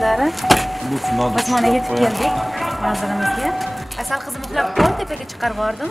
biz mana yetib keldik manzilimizga. Asal qizim uxlab qoldi tepaga chiqarib yubordim.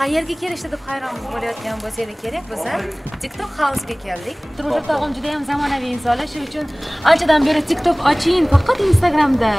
Qayerga kelishdi deb hayron bo'layotgan bo'lsanglar kerak biza tiktok housega keldik. Drujab tog'im juda yam zamonaviy insonlar. Shuning uchun anchadan beri tiktok oching faqat instagramda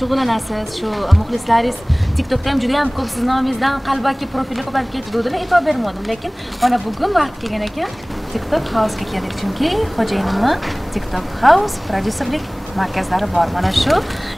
shug'ullanasiz. Shu muxlislaringiz tiktokda ham juda yam ko'p siz nomingizdan qalbaki profilga ko'payib ketdi dedilar e'tibor bermadim lekin mana bugun vaqt kelgan ekan tiktok housega keldik. Chunki xo'jayinimni tiktok house prodyuserlik markazlari bor. Mana shu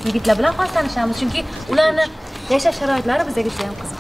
yigitlar bilan hozir tanishamiz chunki ularni yashash sharoitlari bizga juda yam qiziq.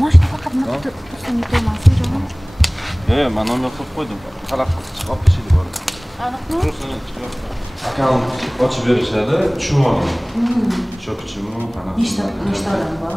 Moshina faqat bunaqa tursin yutolmasin jonim. Yo'q man nomer qo'yib qo'ydim. Xalaq chiqib olib ketishdi bor akkaunt ochib berishadi tushunib oldim cho'kchimu qanaqa nechta nechta odam bor?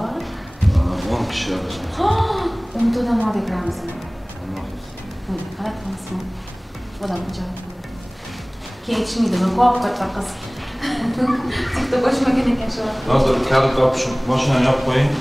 O'n kishi o'nta odam oldik ramzini qaratmasmi odam xo'jalik keyin yetishmaydimi ko'p katta qiz tiktok ochmagan ekan shu vaqt hozir kalit olib shu mashinani yopib qo'ying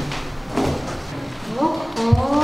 Oho.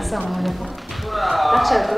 Assalomu alaykum. Yaxshi-ku.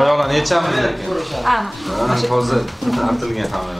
oyoqlarni yechamiz lekin hozir artilgan hamma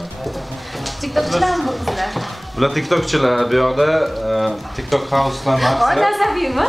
TikTokchilarmi bu qizlar? bular tiktokchilar bu yoqda e, tiktok house'lar Voy, maqsad nasabiymi?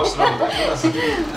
oshiradi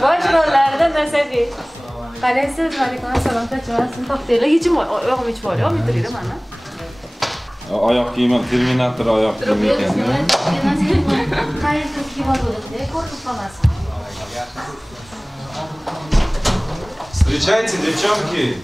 Bosh rollarida nasabiy. Qalaysiz? Va alaykum assalom. Kechirasiz. To'xtanglar, yechim oyog'im yechib olay. Olmay turinglar mana. oyoq kiyimi terminator oyoq kiyimi ekan Qayerga kiyib oldik? Ko'rib qolmasin. встречайте девчонки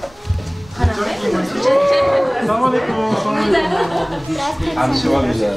Tanishib olinglar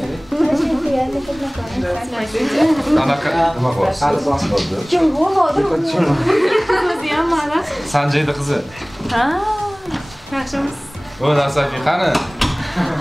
anaqa nima qilyapsiz Kim bu? O'zi ham mana. sanjayni qizi Ha. Yaxshimisiz? o nasafiy qani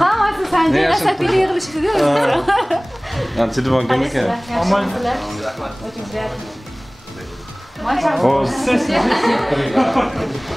Hammasi Ne Sanjay yaxshi Nasafiy yig'ilishiga Ha, telefon kim ekan? Очень приятно.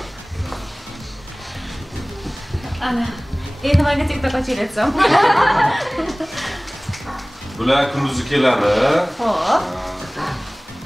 Ana. Endi TikTok desam? bular kunduzi keladi Xo'p.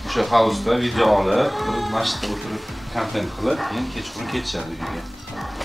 o'sha hausda video olib masjidda o'tirib kontent qilib keyin kechqurun ketishadi uyiga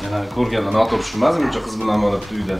yana ko'rganda noto'g'ri tushunmasin buncha qiz bilan borib uyda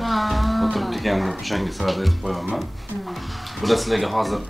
o'tiribdi ekan deb o'shanga sirada aytib qo'yaman bular sizlarga hozir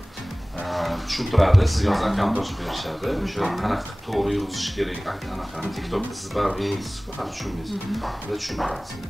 tushuntiradi sizga hozir akkaunt ochib berishadi o'sha qanaqa qilib to'g'ri yurgizish kerak anaqani tiktokda siz baribir yengizsiz hali tushunmaysiz bular tushuntiradi sizga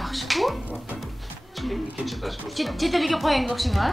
Yaxshi-ku. Ikkinchi etajga Chet ko'rsatamiz chet eliga qo'yanga o'xshayman.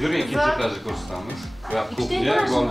yuring ikkinchi etajga ko'rsatamiz bu yoq Ikkita etajmi?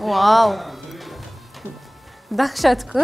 Vau. Dahshat-ku.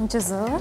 Zo'r.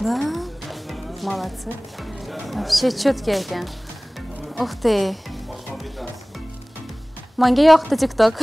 Да. Молодцы. Вообще четко ekan. Ух ты. Menga yoqdi TikTok.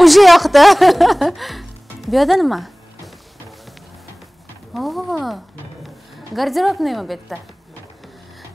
Уже yoqdi. Bu yerda nima? Oo. Garderobniymi bu yerda?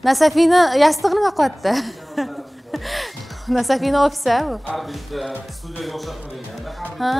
Nasafini yostiq nima qilyapti? Nasafini ofisi bu. har bitta studiyaga o'xshab qilinganda har Ha.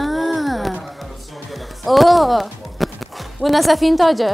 Oh. qanaqadir syomkalar qilsa Oo. Bu Nasafin toji.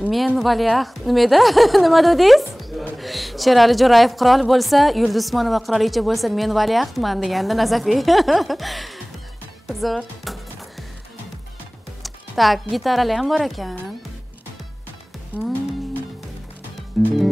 Men valiahd nima edi? Nima dedingiz? Sherali Jo'rayev qirol bo'lsa, Yulduz Usmonova qirolicha bo'lsa, men valiahdman deganda Nasafiy. Zo'r. Tak, gitaralar ham bor ekan. Zo'r.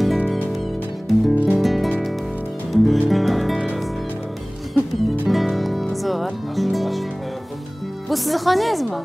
Bu sizni xonangizmi?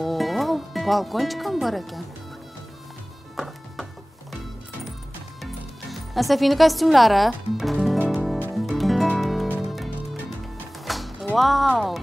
Oo, balkonchik ham bor ekan. Nasafini kostyumlari. Vau!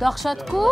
Dahshatku!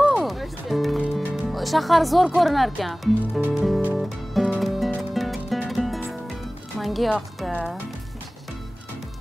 Shahar zo'r ko'rinar ekan. Menga yoqdi.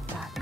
Tak.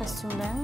Kostyumlar.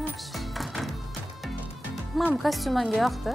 Mam, kostyum menga yoqdi.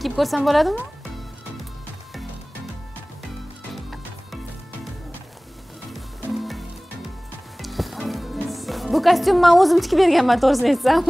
Kiyib ko'rsam bo'ladimi? bu kostyum man o'zim tikib berganman to'g'risini aytsam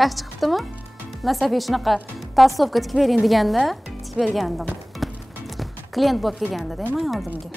yaxshi chiqibdimi nasafiy shunaqa толстовка tikib bering deganda tikib bergandim klient bo'lib kelgandida man oldimga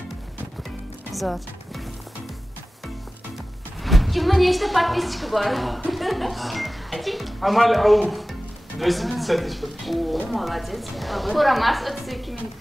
zo'r kimni nechta подписчики bor Амаль Ауф. 250 тысяч подписчиков. o молодец Kura Mars 32 ming.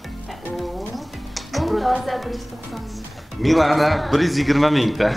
Mumtoza 190 milana bir yuz yigirma mingta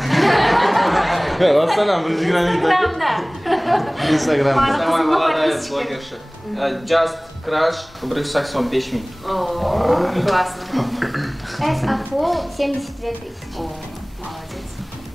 rostdan ham bir yuz yigirma mingta Instagramda. instagramda Самая Qizimni молодая подписчики. блогерша. Э, Just Crash 185 ming. Oo, классно. SAFO 72 тысячи.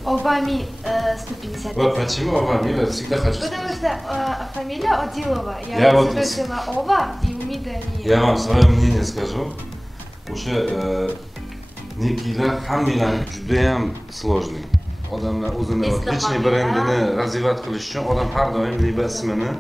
Овами э, 150. вот почему оба мила всегда хочу Потому что э, фамилия Одилова. Я, Я вот заметила Ова и Умида не. я вам свое мнение скажу o'sha e, nikiylar hammanglarni judayam сложный odamlar o'zini личный brendini развивать qilish uchun odam har doim lибо ismini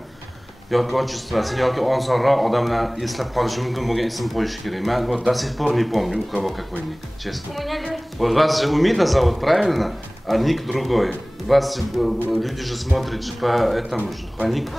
yoki отчествосini yoki osonroq odamlar eslab qolishi mumkin bo'lgan ism qo'yishi kerak man вот до сих пор не помню у кого какой ник честно У меня. Вот вас же Умида зовут, правильно? А ник другой. Вас э, люди же смотрят же по этому же, по нику.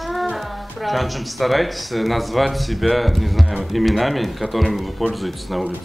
Правильно. Причем старайтесь э, назвать себя, не знаю, именами, которыми вы пользуетесь на улице.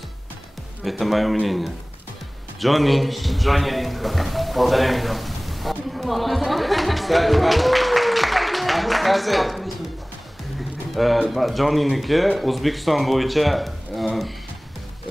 Это мое мнение. Джонни. Джонни Ринко. Полтора миллиона. Kстати, э, Jonniniki O'zbekiston bo'yicha э,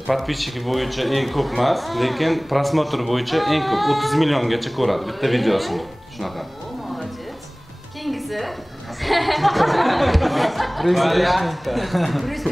подписчики bo'yicha eng ko'p emas, lekin просмотр bo'yicha eng ko'p 30 milliongacha ko'radi bitta videosini. Shunaqa. Молодец. Keyingisi.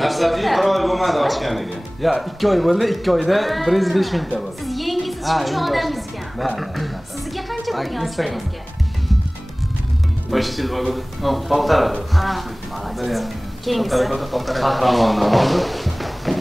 Nasafiy bir oy bo'lmadi ochganiga. Ya ikki oy bo'ldi, ikki oyda bir yuz besh mingta bo'ldi. Siz yengisiz Ha, shuncha odam da. Sizga qancha Ha, bo'lgan ochganingizga? Почти два года. Ну, полтора года. Молодец. Keyingisi.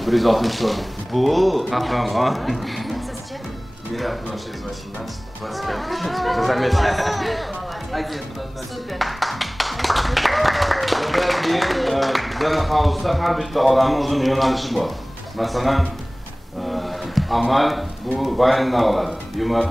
Bir yuz oltmish so'm. Bu qahramon. Sizchi? Меня нож из 18, 25 тысяч. За месяц. Молодец. E, bizani housda har bitta odamni o'zini yo'nalishi bor. Masalan, Amal bu vayndan oladi. Yumor,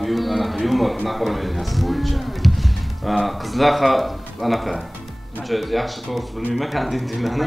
yumor направленияsi bo'yicha. E, Qizlar anaqa uncha yaxshi to'g'risi bilmayman kontentinglarni.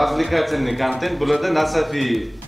Развлекательный kontent bularda Nasafiy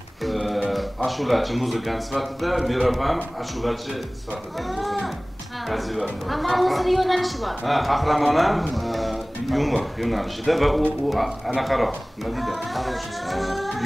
ashulachi muzikant sifatida, Mirob ham ashulachi sifatida. Hammani o'zini yo'nalishi bor. Ha, qahramon ham yumor yo'nalishida va u u anaqaroq, nima deydi?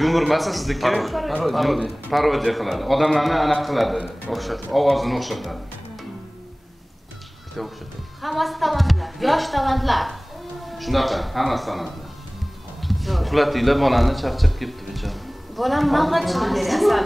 Yumor emas sizniki Parodiya. qiladi. Odamlarni anaqa qiladi, o'xshatadi. Ovozini o'xshatadi. Кто вообще-то? Hammasi talantlar. Yosh talantlar. Shunaqa, hammasi sanatli. Uxlatinglar bolani charchab ketdi bechora. Bolam uxlatishdi asal.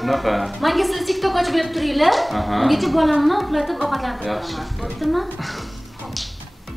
Shunaqa. Menga siz TikTok ochib berib turinglar. Aha. Ungacha bolamni uxlatib ovqatlantirib Yaxshi. Bo'ptimi?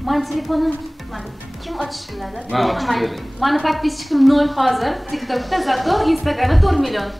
Mani telefonim mana kim ochish biladi? Man ochib Mana- bering. Mani подписчикim 0 hozir. TikTokda zato Instagramda 4 million.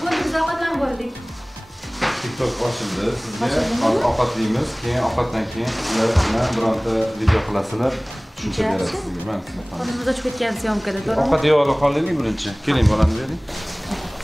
Bugun biz ovqatlanib bo'ldik. TikTok ochildi sizga. Hozir ovqatlaymiz, keyin ovqatdan keyin sizlar bilan bironta video qilasizlar. Tushuncha beradi sizga. Men sizga ketgan syomkada, to'g'rimi? Ovqat yeb olib qolaylik birinchi. Keling bolani bering.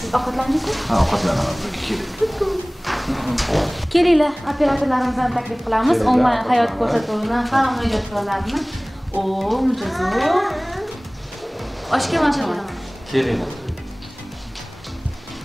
Siz ovqatlandingizmi? Ha, ovqatlanaman. Keling. Kelinglar, operatorlarimizni taklif qilamiz. Onlayn hayot ko'rsatuvini hamma ijodkorlarni. O, mujazo. Oshga mashallah. kelinglar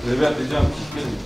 Rебят, идем, keling.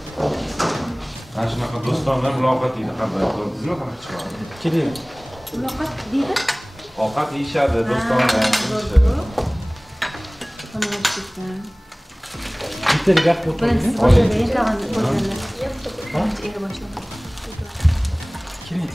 Mana shunaqa do'stonlar muloqot deydi qanday ko'rdingizmi qanaqa chiqadi? Keling. Muloqot deydi. Ovqat yeyishadi, do'stonlar. Bitta gap. Keling.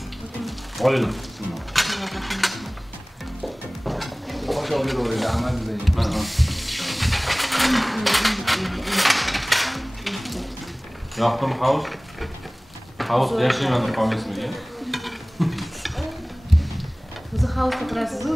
Bismillah. Bosh olib yuraveradi, amal bilan. Yoqdimi havuz? Havuz yashayman deb qolmaysizmi? O'zi havuzda turasiz-ku.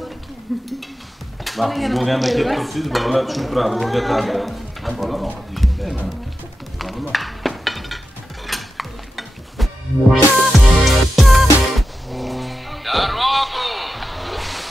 Vaqtingiz bo'lganda kelib tursangiz, bolalar tushuntiradi, o'rgatadi. Ha, bola ovqat yeyishda mana. To'g'rimi? Дорогу!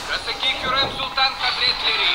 Косаки Хюррем Султан Хадрет Лири.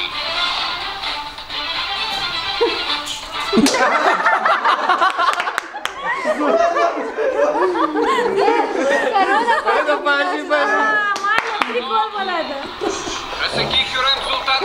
Asaki Hürrem Sultan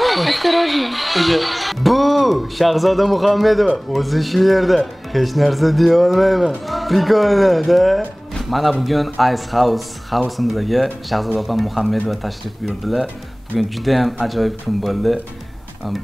Bu Shahzoda Muhammedova o'zi shu yerda hech narsa deya olmayman. Prikolda. Mana bugun Ice House house'imizga Shahzoda opam Muhammedova tashrif buyurdilar. Bugun juda ham ajoyib kun bo'ldi.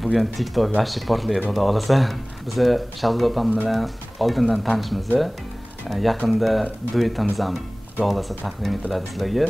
Bugun TikTok vashi portlaydi xudo xolasa. Biz Shahzoda opam bilan oldindan tanishmiz. Yaqinda duetimiz ham xudo xolasa taqdim etiladi sizlarga.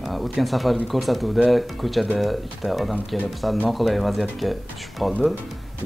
O'tgan safargi ko'rsatuvda ko'chada ikkita odam kelib sal noqulay vaziyatga tushib qoldi.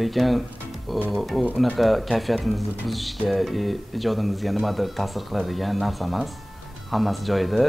Lekin u- unaqa kayfiyatimizni buzishga, ijodimizga nimadir ta'sir qiladigan narsa emas. Hammasi joyida,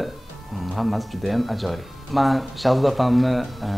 mm, hammasi juda ham ajoyib. Men Shahzoda opamni e,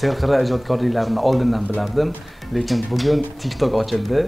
serqirra ijodkorliklarini oldindan bilardim, lekin bugun TikTok ochildi.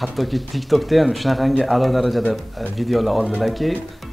Hattoki TikTokda ham shunaqangi a'lo darajada videolar oldilarki,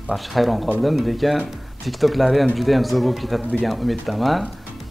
barcha hayron qoldim, lekin TikToklari ham juda ham zo'r bo'lib ketadi degan umiddaman.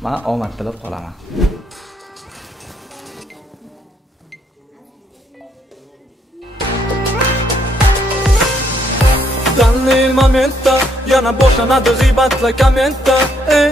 Men omad tilab qolaman. Danli momentda yana boshlanadi g'iybatlar kommentda ey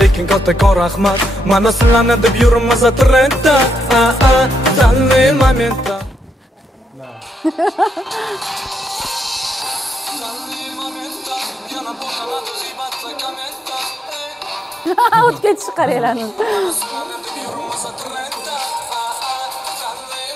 Lekin kattakon rahmat Mana sizlarni deb yuribmiz trendda a a a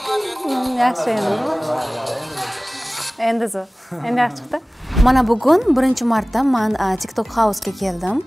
Danli momentda yaxshi endi endi zo'r endi yaxshi chiqdi mana bugun birinchi marta man tiktok housega keldim.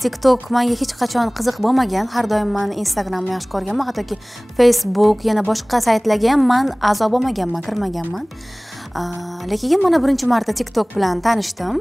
Tiktok manga hech qachon qiziq bo'lmagan. Har doim man instagramni yaxshi ko'rganman hattoki facebook yana boshqa saytlarga ham man a'zo bo'lmaganman kirmaganman. Lekin mana birinchi marta tiktok bilan tanishdim.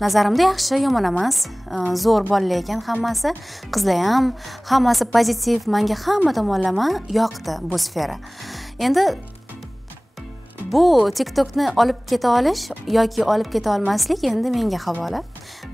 Nazarimda yaxshi yomon emas. Zo'r bolalar ekan hammasi. Qizlar ham hammasi pozitiv manga hamma tomonlama yoqdi bu sfera. Endi bu tiktokni olib keta olish yoki olib keta olmaslik endi menga havola.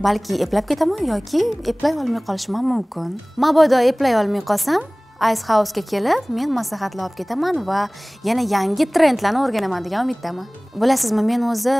Balki eplab ketaman yoki eplay olmay qolishim ham mumkin. Mabodo eplay olmay qolsam ice housega kelib men maslahatlar olib ketaman va yana yangi trendlarni o'rganaman degan umiddaman. Bilasizmi men o'zi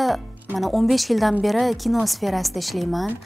mana 15 yildan beri kino sferasida ishlayman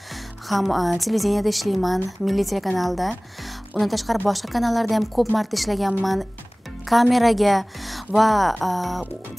ham e, televideniyada ishlayman milliy telekanalda. Undan tashqari boshqa kanallarda ham ko'p marta ishlaganman. Kameraga va e,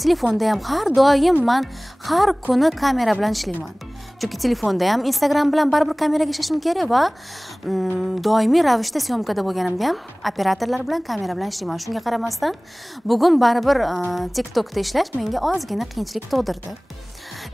telefonda ham har doim man har kuni kamera bilan ishlayman. Chunki telefonda ham instagram bilan baribir kameraga ishlashim kerak va mm, doimiy ravishda syomkada bo'lganimda ham operatorlar bilan kamera bilan ishlayman. Shunga qaramasdan bugun baribir e, tiktokda ishlash menga ozgina qiyinchilik tug'dirdi.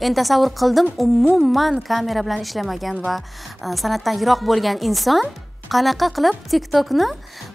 Endi tasavvur qildim umuman kamera bilan ishlamagan va e, san'atdan yiroq bo'lgan inson qanaqa qilib tiktokni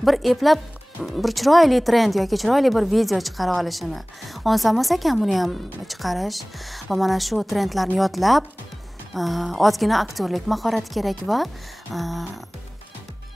bir eplab mm, bir chiroyli trend yoki chiroyli bir video chiqara olishini oson emas ekan buni ham chiqarish va mana shu trendlarni yodlab ozgina aktyorlik mahorati kerak va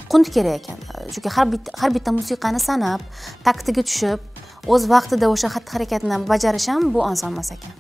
qunt kerak ekan. Chunki har bitta har bitta musiqani sanab taktiga tushib o'z vaqtida o'sha xatti harakatni bajarish ham bu oson emas ekan.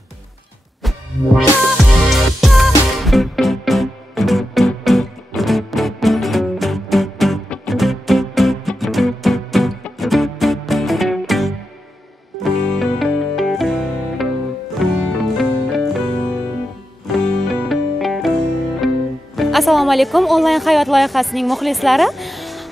Alaykum onlayn hayot loyihasining muxlislari.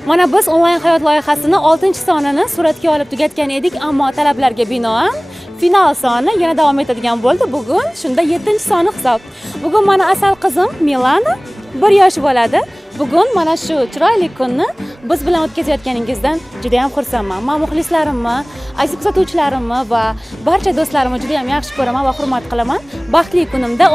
Mana biz onlayn hayot loyihasini 6 sonini suratga olib tugatgan edik ammo talablarga binoan final soni yana davom etadigan bo'ldi. Bugun shunda 7 soni hisob. Bugun mana asal qizim milana bir yosh bo'ladi. Bugun mana shu chiroyli kunni biz bilan o'tkazayotganingizdan juda yam xursandman. Man muxlislarimni aziz kuzatuvchilarimni va barcha do'stlarimni juda yam yaxshi ko'raman va hurmat qilaman. Baxtli kunimda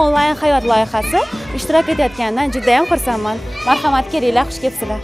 onlayn hayot loyihasi ishtirok etayotganidan juda yam xursandman. Marhamat kelinglar xush kelibsizlar.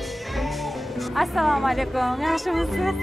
Assalomu alaykum yaxshimisiz?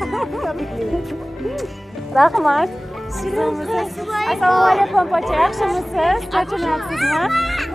Rahmat. Assalomu alaykum pocha yaxshimisiz? Charchamayapsizmi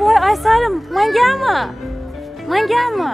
voy aysalim mangami mangami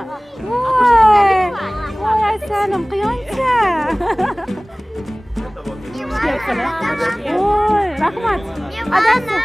voy. Voy aysalim quyoncha. Voy. Rahmat. Adasi.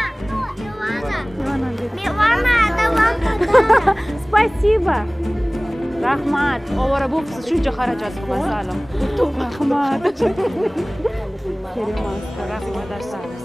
Спасибо rahmat. Ovora bo'libsiz shuncha xarajat qilib asalim rahmat. Emas rahmat asalim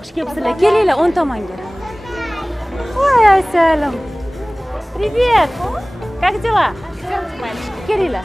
xush kelibsizlar kelinglar o'ng tomonga. Ой, Асалом. Привет. Как дела? Келinglar.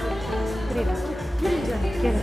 Kelinglar. Keling.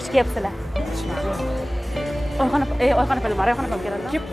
Xush kelibsizlar. Oyxona, ey, oyxona bilan, oyxona bilan keladilar. Kelib.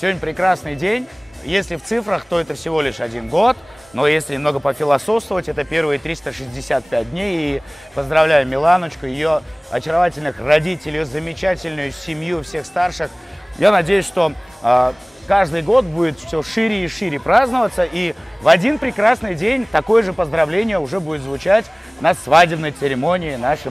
Сегодня прекрасный день. Если в цифрах, то это всего лишь один год. Но если немного пофилософствовать, это первые 365 дней. И поздравляю Миланочку, ее очаровательных родителей, ее замечательную семью, всех старших. Я надеюсь, что а, каждый год будет все шире и шире праздноваться. И в один прекрасный день такое же поздравление уже будет звучать на свадебной церемонии нашей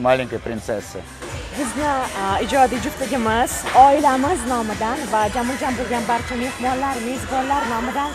маленькой принцессы. bizni a, ijodiy juftligimiz oilamiz nomidan va jamujam bo'lgan barcha mehmonlar mezbonlar nomidan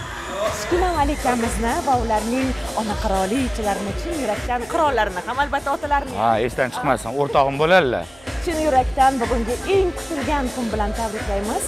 kichkina malikamizni va ularning ona qirolichalarini chin yurakdan qirollarini ham albatta otalarini Ha, esdan chiqmasin, o'rtog'im bo'ladilar. chin yurakdan bugungi eng kutilgan kun bilan tabriklaymiz.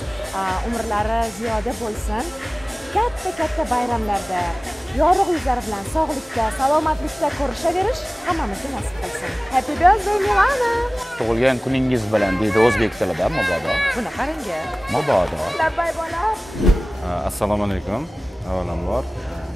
Umrlari ziyoda bo'lsin. Katta katta bayramlarda yorug' yuzlar bilan sog'likda salomatlikda ko'rishaverish hammamizga nasib qilsin. Happy birthday milana Tug'ilgan kuningiz bilan deydi o'zbek tilida, mabodo. buni qarang Mabodo. labbay bola. Assalomu alaykum avvalambor.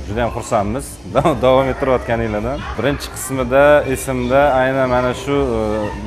Juda ham xursandmiz davom ettirayotganinglardan. Birinchi qismida esimda aynan mana shu e,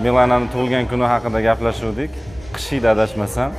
milanani tug'ilgan kuni haqida gaplashuvdik. Qish edi adashmasam.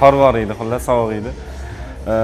Qor bor edi xullas sovuq edi. E,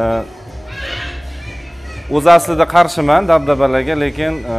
o'zi aslida qarshiman dabdabalarga lekin e,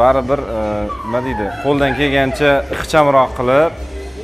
baribir nima deydi qo'ldan kelgancha ixchamroq qilib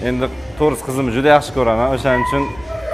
endi to'g'risi qizimni juda yaxshi ko'raman. O'shaning uchun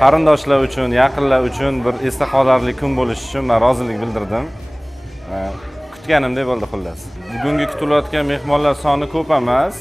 qarindoshlar uchun yaqinlar uchun bir esda qolarli kun bo'lishi uchun man rozilik bildirdim. Kutganimdek bo'ldi xullas. Bugungi kutilayotgan mehmonlar soni ko'p emas.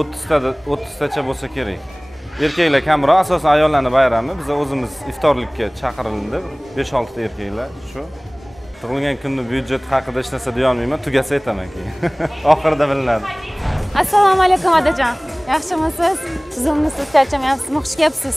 O'ttizta o'ttiztacha bo'lsa kerak. Erkaklar kamroq asosan ayollarni bayrami. Biz o'zimiz iftorlikka chaqirildi. Besh oltita erkaklar shu. Tug'ilgan kunni byudjet haqida hech narsa deyolmayman tugasa aytaman keyin oxirida bilinadi. Assalomu alaykum otajon. Yaxshimisiz tuzummisiz charchamayapsizmi? Xush kelibsiz.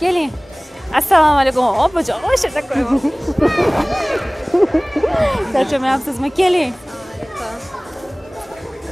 Keling. Assalomu alaykum. Opajon o'sha yerda qo'yib charchamayapsizmi? Keling.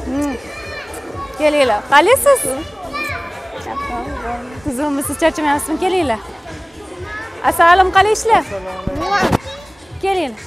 Hmm. kelinglar. Qalaysiz tuzummisiz charchamayapsizmi? Kelinglar. Assalom qalay ishlar kelinglar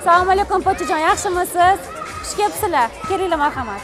assalomu alaykum pochajon yaxshimisiz? Xush kelibsizlar. Kelinglar marhamat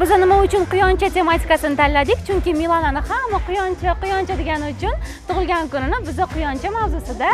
biz nima uchun quyoncha tematikasini tanladik? Chunki milanani hamma quyoncha quyoncha degani uchun tug'ilgan kunini biza quyoncha mavzusida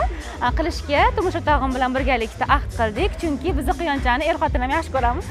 qilishga turmush o'rtog'im bilan birgalikda ahd qildik. Chunki biza quyonchani er xotin ham yaxshi ko'ramiz.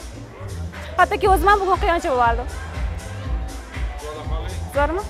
Hattoki o'zim ham bugun quyoncha bo'lib oldim. Zo'rmi?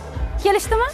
Kelishdimi?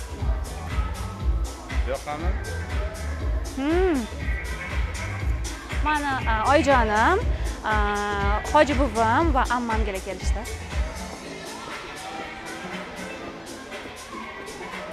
Yoqami Hmm. mani a, oyijonim hoji buvim va ammam kela kelishdi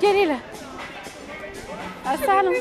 kelinglar. Assalom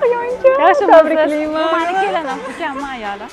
quyoncha yaxshimisiz Tabriklayman. mani kelinim ukamni ayoli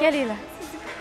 kelinglar.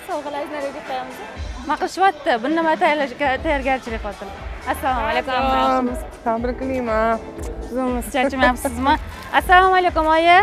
Sovg'alarni reja qo'yamiz nima qilishyapti bir nima tayyorgarchilik qildim assalomu alaykum. Tabriklayman tuzumisiz charchamayapsizmi assalomu alaykum oyi.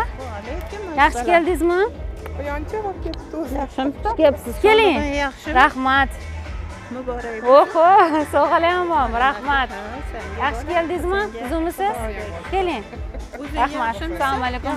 Yaxshi keldingizmi quyoncha bo'lib ketibdi o'zi Xush kelibsiz keling rahmat. Muborak oho sovg'alar ham bor rahmat. Yaxshi keldingizmi uzumisiz keling rahmat assalomu alaykum.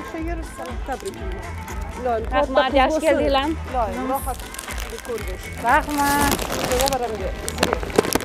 Rahmat yaxshi keldinglarmi rahmat.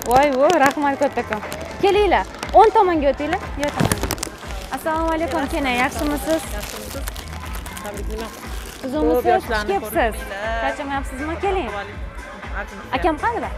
Voy voy rahmat kattakon kelinglar o'ng tomonga o'tinglar. Yo tomonga assalomu alaykum keling yaxshimisiz? tabriklayman tuzumisiz xush kelibsiz charchamayapsizmi keling? Akam qanilar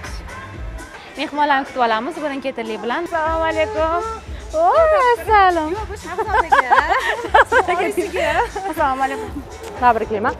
yaxshi. Mehmonlarni kutib olamiz birin ketinlik bilan. Assalomu alaykum. Assalom. assalomu alaykum. Tabriklayman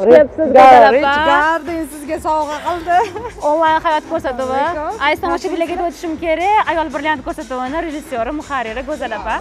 Gardin sizga sovg'a qildi. Onlayn hayot ko'rsatuvi ayz tomoshabinlarga o'tishim kerak. Ayol brilliant ko'rsatuvini rejissyori muharriri go'zal opa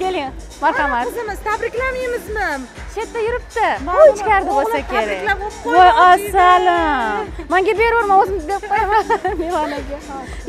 keling marhamat. Qizimiz tabriklamaymizmi shu yerda yuribdi u ichkarida bo'lsa kerak. voy assalom. Manga beraverma o'zim deb qo'yaman. Milonaga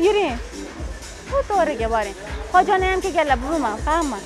yuring. Bu to'g'riga boring. Hojona ham kelganlar ham hamma.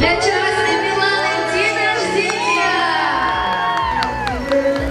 Для чудесной Миланы день рождения! Happy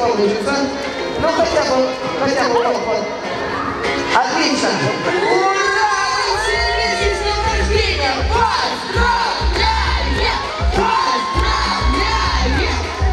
вам нет, у. Ну хотя бы, хотя бы вот, вот. Отлично. Ура! Вы с днем рождения! Поздравляем! Поздравляем!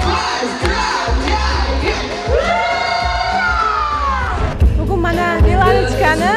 Поздравляем! bugun mana milanichkani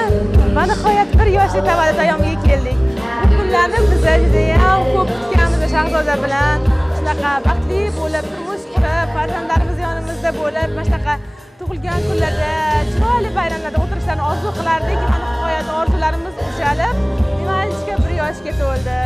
va nihoyat bir yoshli tavallud ayyomiga keldik bu kunlarni biz judayam ko'p kutganmiz shahzoda bilan shunaqa baxtli bo'lib turmush farzandlarimiz yonimizda bo'lib mana shunaqa tug'ilgan kunlarda chiroyli bayramlarda o'tirishlarni orzu qilardik. Mana nihoyat orzularimiz ushalib milanichka bir yoshga to'ldi.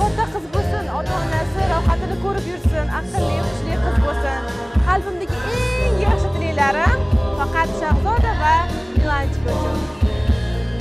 Katta qiz bo'lsin ota onasi rohatini ko'rib yursin aqlli hushli qiz bo'lsin. Qalbimdagi eng yaxshi tilaklarim faqat shahzoda va milanchka uchun.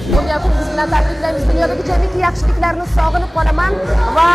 Tug'ilgan kuningiz bilan tabriklaymiz. Dunyodagi jamiki yaxshiliklarni sog'inib qolaman va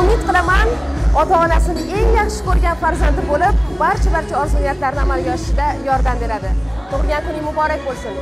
umid qilaman ota-onasini eng yaxshi ko'rgan farzandi bo'lib, barcha barcha orzu-niyatlarini amalga oshirishda yordam beradi. Tug'ilgan kuning muborak bo'lsin.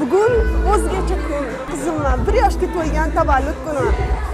Bugun o'zgacha kun. qizimni bir yoshga to'lgan tavallud kuni.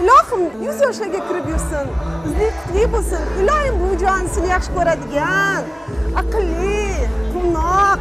Ilohim yuz yoshlarga kirib yursin. Bizning qutli bo'lsin. Ilohim buvijon seni yaxshi ko'radigan, aqlli, quvnoq,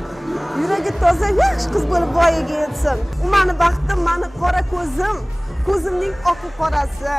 yuragi toza, yaxshi qiz bo'lib voyaga yetsin. U mani baxtim, mani qora ko'zim, ko'zimning oqu qorasi.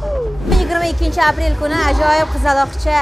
22 aprel kuni ajoyib qizaloqcha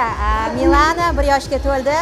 milana bir yoshga to'ldi.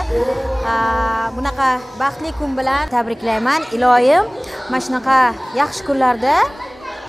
Bunaqa baxtli kun bilan tabriklayman. Iloyim mana shunaqa yaxshi kunlarda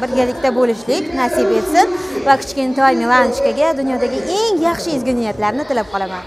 birgalikda bo'lishlik nasib etsin. Va kichkintoy milanochkaga dunyodagi eng yaxshi ezgu niyatlarni tilab qolaman.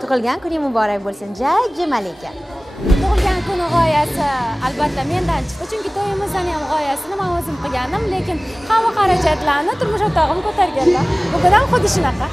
Tug'ilgan kuning muborak bo'lsin. Jajji malika uni g'oyasi albatta mendan chiqdi. Chunki to'yimizdan ham g'oyasini man o'zim qilgandim lekin hamma xarajatlarni turmush o'rtog'im ko'targanlar. Bugun ham xuddi shunaqa.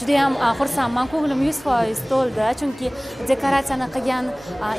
Judayam xursandman ko'nglim yuz foiz to'ldi. Chunki dekoratsiyani qilgan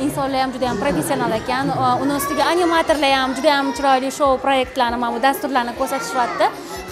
insonlar ham judayam professional ekan. Uni ustiga animatorlar ham judayam chiroyli shou proyektlarni mana bu dasturlarni ko'rsatishyapti.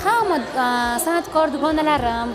Hamma san'atkor dugonalarim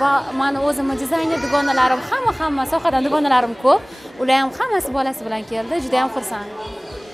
va mani o'zimni dizayner dugonalarim hamma hamma sohadan dugonalarim ko'p. Ular ham hammasi bolasi bilan keldi. Juda yam xursand.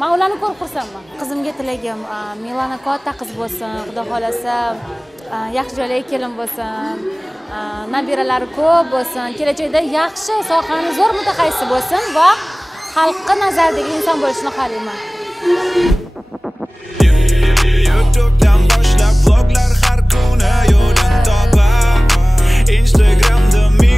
Man ularni ko'rib xursandman. Qizimga tilagim milana katta qiz bo'lsin xudo xohlasa yaxshi joylarga kelin bo'lsin nabiralari ko'p bo'lsin kelajakda yaxshi sohani zo'r mutaxassisi bo'lsin va xalqqa nazaridagi inson bo'lishini xohlayman